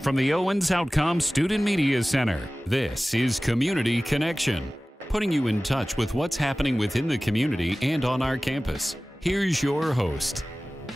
From the Owens OutComm Student Media Center, this is Community Connection, putting you in touch with what's happening within the community and on our campus. Here's your host.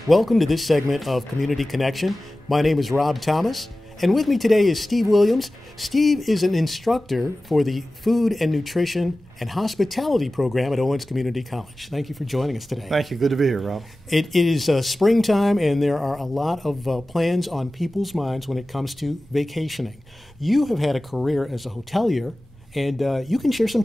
Welcome to this segment of Community Connection. My name is Rob Thomas, and with me today is Steve Williams. Steve is an instructor for the Food and Nutrition and Hospitality program at Owens Community College. Thank you for joining us today. Thank you. Good to be here, Rob. It, it is uh, springtime, and there are a lot of uh, plans on people's minds when it comes to vacationing. You have had a career as a hotelier, and uh, you can share some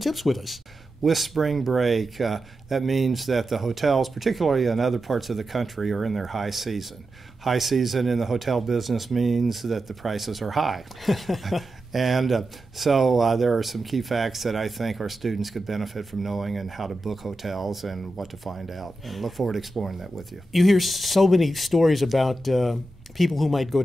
tips with us with spring break, uh, that means that the hotels, particularly in other parts of the country, are in their high season. High season in the hotel business means that the prices are high. and uh, so uh, there are some key facts that I think our students could benefit from knowing and how to book hotels and what to find out. And look forward to exploring that with you. You hear so many stories about uh, people who might go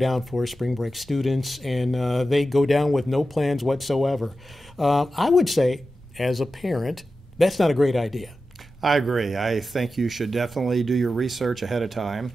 down for spring break students, and uh, they go down with no plans whatsoever. Uh, I would say as a parent, that's not a great idea. I agree. I think you should definitely do your research ahead of time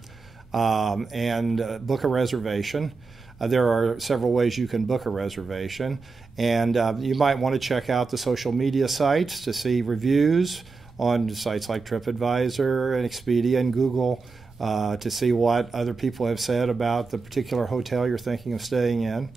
um, and uh, book a reservation. Uh, there are several ways you can book a reservation, and uh, you might want to check out the social media sites to see reviews on sites like TripAdvisor and Expedia and Google uh, to see what other people have said about the particular hotel you're thinking of staying in.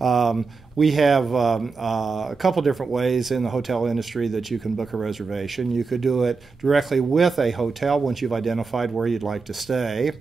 Um, we have um, uh, a couple different ways in the hotel industry that you can book a reservation. You could do it directly with a hotel once you've identified where you'd like to stay.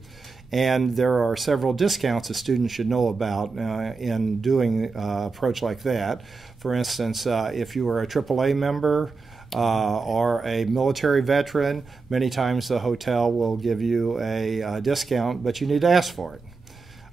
And there are several discounts that students should know about uh, in doing uh, approach like that. For instance, uh, if you are a AAA member, uh, or a military veteran, many times the hotel will give you a uh, discount, but you need to ask for it.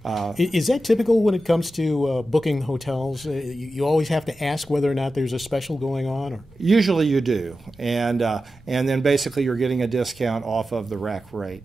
Uh, is that typical when it comes to uh, booking hotels? Uh, you, you, always have to ask whether or not there's a special going on, or usually you do, and uh, and then basically you're getting a discount off of the rack rate.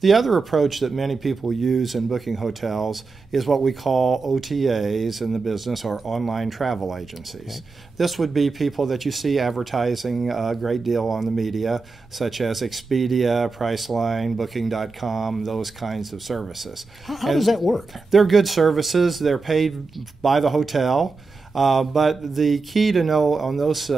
The other approach that many people use in booking hotels is what we call OTAs in the business or online travel agencies. Okay. This would be people that you see advertising a great deal on the media, such as Expedia, Priceline, Booking.com, those kinds of services. How, how does that work? They're good services, they're paid by the hotel. Uh, but the key to know on those uh,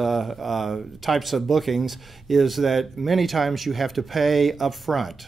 uh, types of bookings is that many times you have to pay up front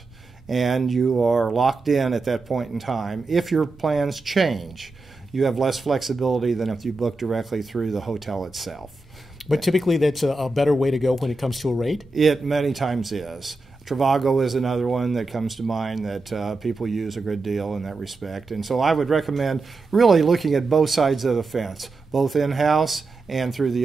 and you are locked in at that point in time. If your plans change, you have less flexibility than if you book directly through the hotel itself. But typically, that's a, a better way to go when it comes to a rate? It many times is. Trivago is another one that comes to mind that uh, people use a good deal in that respect. And so I would recommend really looking at both sides of the fence, both in house and through the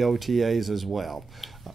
OTAs as well.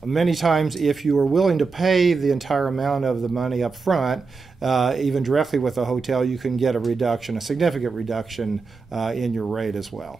Many times, if you are willing to pay the entire amount of the money up front, uh, even directly with a hotel, you can get a reduction, a significant reduction uh, in your rate as well.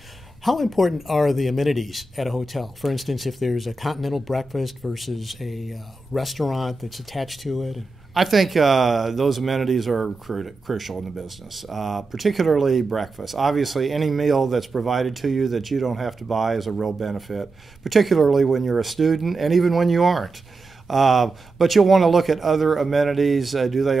How important are the amenities at a hotel? For instance, if there's a continental breakfast versus a uh, restaurant that's attached to it? I think uh, those amenities are cru- crucial in the business, uh, particularly breakfast. Obviously, any meal that's provided to you that you don't have to buy is a real benefit, particularly when you're a student and even when you aren't. Uh, but you'll want to look at other amenities. Uh, do they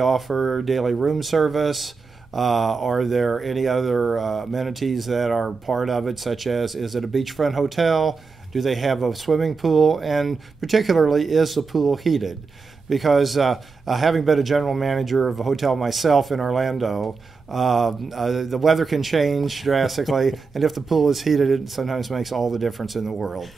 offer daily room service? Uh, are there any other uh, amenities that are part of it, such as is it a beachfront hotel? Do they have a swimming pool? And particularly, is the pool heated? Because uh, uh, having been a general manager of a hotel myself in Orlando, um, uh, the weather can change drastically, and if the pool is heated, it sometimes makes all the difference in the world.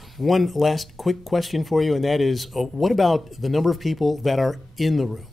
One last quick question for you, and that is uh, what about the number of people that are in the room?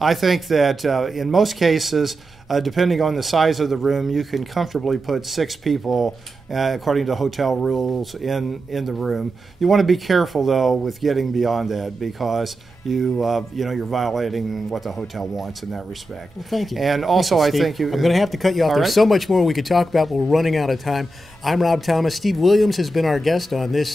I think that uh, in most cases, uh, depending on the size of the room, you can comfortably put six people, uh, according to hotel rules, in in the room. You want to be careful though with getting beyond that because you uh, you know you're violating what the hotel wants in that respect. Well, thank you. And also, you, I think you. I'm going to have to cut you off. There's right? so much more we could talk about, but we're running out of time. I'm Rob Thomas. Steve Williams has been our guest on this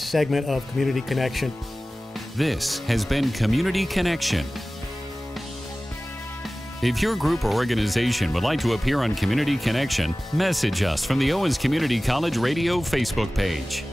segment of Community Connection. This has been Community Connection. If your group or organization would like to appear on Community Connection, message us from the Owens Community College Radio Facebook page.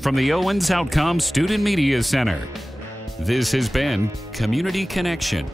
From the Owens OutComm Student Media Center, this has been Community Connection.